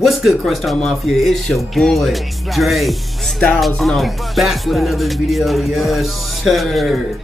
What's good, Crunch Mafia? It's your boy, Dre Styles, and I'm back with another video. Yes, sir.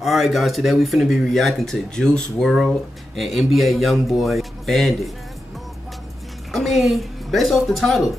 Alright guys, today we finna be reacting to Juice WRLD and NBA YoungBoy Bandit. I mean, based off the title,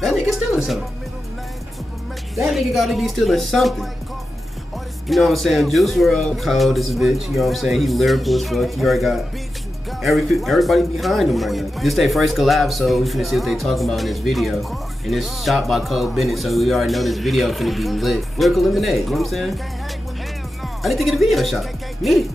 that nigga stealing something. That nigga gotta be stealing something. You know what I'm saying? Juice WRLD cold as a bitch. You know what I'm saying? He lyrical as fuck. He already got every everybody behind him right now. This their first collab, so we finna see what they talking about in this video. And it's shot by Cole Bennett, so we already know this video finna be lit. Lyrical Lemonade, you know what I'm saying? I need to get a video shot. Me.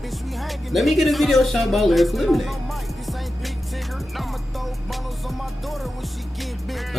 Let me get a video shot by Lyrical Lemonade.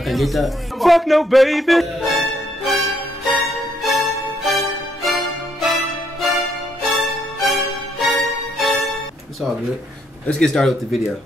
Okay, get that. Fuck no, baby. It's all good. Let's get started with the video.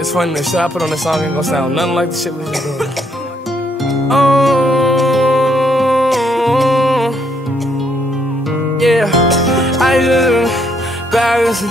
It's funny, the shit I put on the song ain't gonna sound nothing like the shit we was doing. Oh, yeah. I just baddest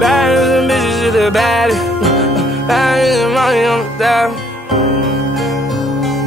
bitches to the baddest money on the.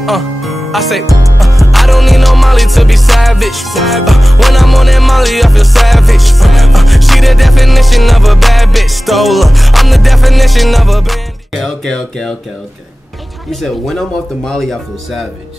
Uh, I say, uh, I don't need no Molly to be savage. Uh, when I'm on that Molly, I feel savage. Uh, she the definition of a bad bitch, stole. I'm the definition of a bandit. Okay, okay, okay, okay, okay. He said, when I'm off the Molly, I feel savage.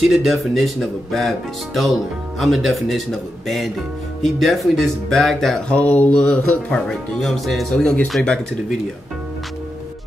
She the definition of a bad bitch, stole her. I'm the definition of a bandit. He definitely just bagged that whole uh, hook part right there, you know what I'm saying? So we gonna get straight back into the video.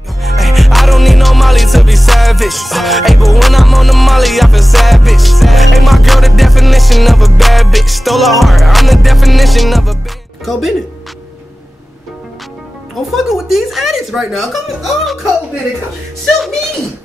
I don't need no Molly to be savage. Hey, but when I'm on the Molly, I feel savage. Hey, my girl, the definition of a bad bitch. Stole a heart. I'm the definition of a bandit. Cole Bennett. I'm fucking with these edits right now. Come on, oh, Cole Bennett, come, shoot me,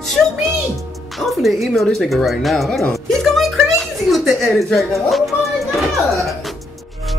shoot me. I'm finna email this nigga right now. Hold on. He's going crazy with the edits right now. Oh my god.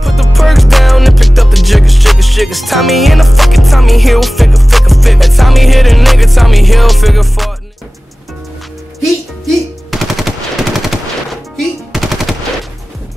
Put the perks down and picked up the jiggers, jiggers, jiggers. Tommy in the fucking Tommy Hilfiger, figure, figure. Tommy hit a nigga, Tommy Hilfiger, fuck. He, he, he,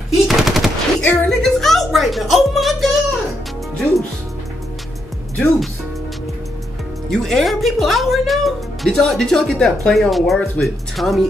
he, he airing niggas out right now. Oh my god. Juice, Juice. You airing people out right now? Did y'all did y'all get that play on words with Tommy?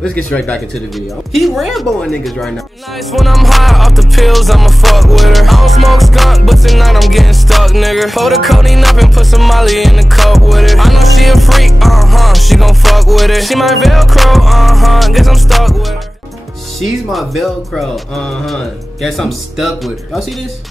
Let's get straight back into the video. He Ramboing niggas right now. Nice when I'm high off the pills, I'ma fuck with her. I don't smoke skunk, but tonight I'm getting stuck, nigga. Pour the codeine up and put some Molly in the cup with it. I know she a freak, uh huh. She gon' fuck with it. She my Velcro, uh huh. Guess I'm stuck with her. She's my Velcro. Uh huh. Guess I'm stuck with her. Y'all see this?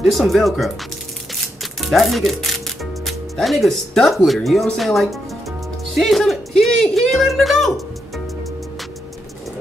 This some Velcro. That nigga, that nigga stuck with her. You know what I'm saying? Like, she ain't, telling- he ain't, he ain't letting her go.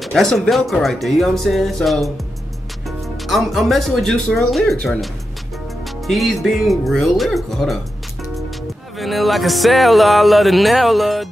That's some Velcro right there. You know what I'm saying? So, I'm, I'm messing with Juice WRLD lyrics right now. He's being real lyrical. Hold on. Living it like a sailor, I love the nail her.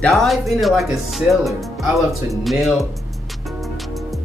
Dive in it like a sailor. I love to nail.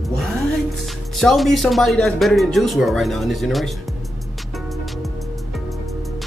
What? Show me somebody that's better than Juice WRLD right now in this generation.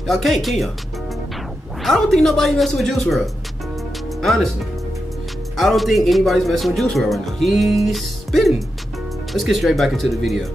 Y'all can't, can y'all? I don't think nobody messing with Juice WRLD. Honestly. I don't think anybody's messing with Juice WRLD right now. He's spitting. Let's get straight back into the video.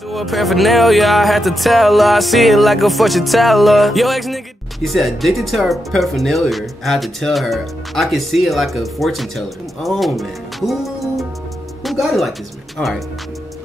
To a paraphernalia, I had to tell her. I see it like a fortune teller. Yo, ex nigga. He said, addicted to her paraphernalia, I had to tell her, I can see it like a fortune teller. Come on, man. Who, who got it like this, man? All right.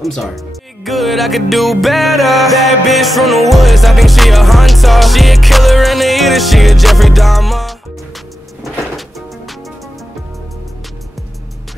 I'm sorry. Good, I could do better. Bad bitch from the woods, I think she a hunter. She a killer and a eater, she a Jeffrey Dahmer.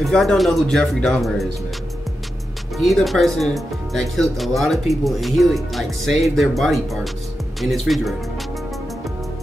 If y'all don't know who Jeffrey Dahmer is, man, he the person that killed a lot of people and he would like save their body parts in his refrigerator.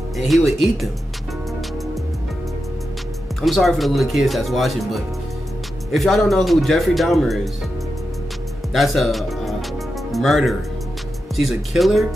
And he would eat them. I'm sorry for the little kids that's watching, but if y'all don't know who Jeffrey Dahmer is, that's a murderer. She's a killer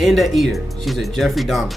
and a eater. She's a Jeffrey Dahmer.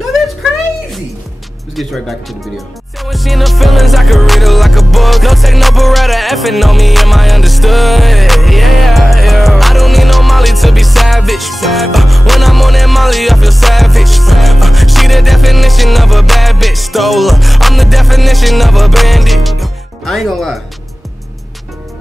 No, that's crazy. Let's get straight back into the video. So she in the feelings, I could read her like a book. No take no beretta, effing on me, am I understood? Yeah, yeah. I don't need no Molly to be savage. Uh, when I'm on that Molly, I feel savage. Uh, she the definition of a bad bitch, stole her. I'm the definition of a bandit. I ain't gonna lie.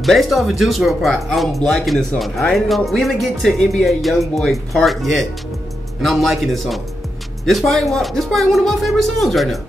Based off of Juice WRLD part, I'm liking this song. I ain't gonna. We even get to NBA YoungBoy part yet, and I'm liking this song. This probably one. This probably one of my favorite songs right now.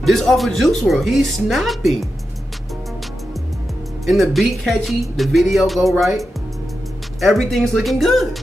This off of Juice WRLD, He's snapping. And the beat catchy, the video go right. Everything's looking good.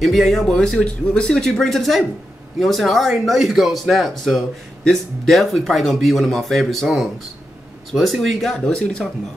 NBA YoungBoy, let's see what you, let's see what you bring to the table. You know what I'm saying? I already know you're gonna snap, so this definitely probably gonna be one of my favorite songs. So let's see what he got though. Let's see what he's talking about.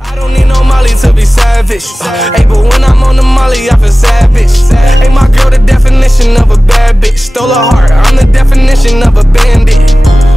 I don't need no Molly to be savage. Hey, but when I'm on the Molly, I feel savage. Hey, my girl, the definition of a bad bitch. Stole her heart, I'm the definition of a bandit.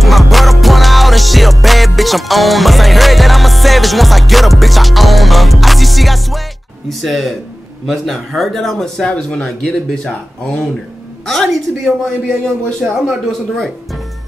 My brother point out and she a bad bitch, I'm on her. Must ain't heard that I'm a savage, once I get a bitch, I own her. I see she got swag. He said, "Must not heard that I'm a savage when I get a bitch, I own her." I need to be on my NBA YoungBoy shit. I'm not doing something right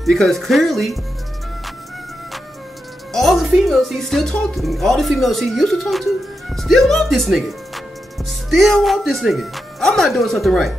because clearly, all the females he still talk to, me. all the females he used to talk to, still want this nigga. Still want this nigga. I'm not doing something right,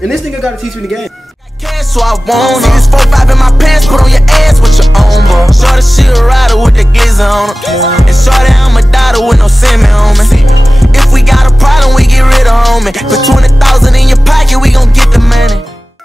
and this nigga got to teach me the game. Cash, so I want her. See this 4-5 in my pants, put on your ass with your own, bro. Shorty, she a rider with the gizzard on her. And shorty, I'm a daughter with no semen on me. If we got a problem, we get rid of homie. Put 20,000 in your pocket, we gon' get the money.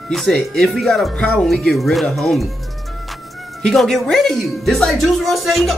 He said, if we got a problem, we get rid of homie. He gonna get rid of you. Just like Juice WRLD said, he go.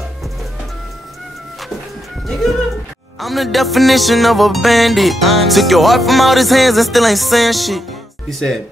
Nigga. I'm the definition of a bandit. Took your heart from out his hands and still ain't saying shit. He said,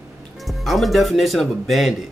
I'm a definition of a bandit.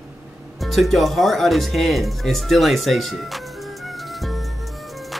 Took your heart out his hands and still ain't say shit.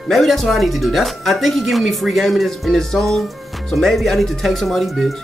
Maybe that's what I need to do. That's I think he giving me free game in this in this song. So maybe I need to take somebody bitch.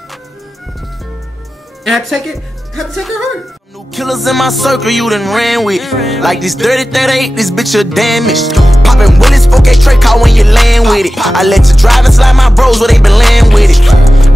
And I take it, I have to take her hurt. New killers in my circle you done ran with. Like this 30 38, this bitch are damaged. Poppin' Willis, 4K Trey car when you land with it. I let you drive and slide my bros where they been laying with it.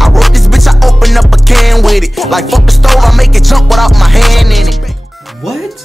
I wrote this bitch, I open up a can with it. Like fuck the stove, I make it jump without my hand in it. What?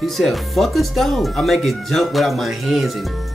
He said, fuck a stove. I make it jump without my hands in it.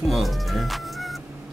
Come on, man.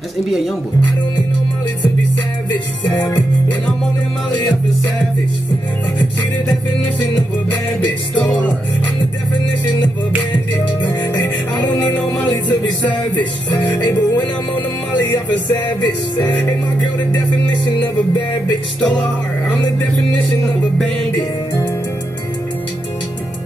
That's NBA Youngboy. I don't need no Molly to be savage. When I'm on that Molly, I feel savage. She the definition of a bad bitch. Stole. I'm the definition of a bandit. Hey, I don't need no Molly to be savage. Hey, but when I'm on the Molly, I feel savage. Hey, my girl, the definition of a bad bitch. Stole her. I'm the definition of a bandit.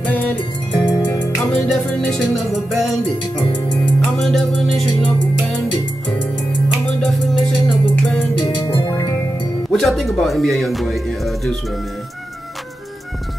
bandit. I'm a definition of a bandit. I'm a definition of a bandit. I'm a definition of a bandit. What y'all think about NBA YoungBoy and uh, Juice WRLD, man?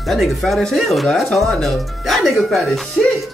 That nigga fat as hell, though. That's all I know. That nigga fat as shit.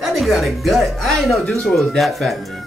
That nigga got a gut. I didn't know Juice WRLD was that fat, man.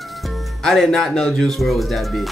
I did not know Juice WRLD was that big.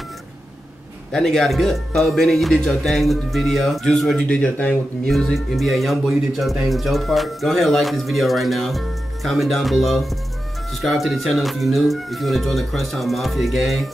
That nigga got a gut. Cole Bennett, you did your thing with the video. Juice WRLD, you did your thing with the music. NBA YoungBoy, you did your thing with your part. Go ahead and like this video right now. Comment down below. Subscribe to the channel if you're new. If you want to join the Crunch Time Mafia gang.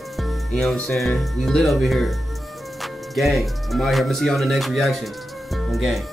You know what I'm saying? We lit over here. Gang. I'm out here. I'm to see you on the next reaction. On gang.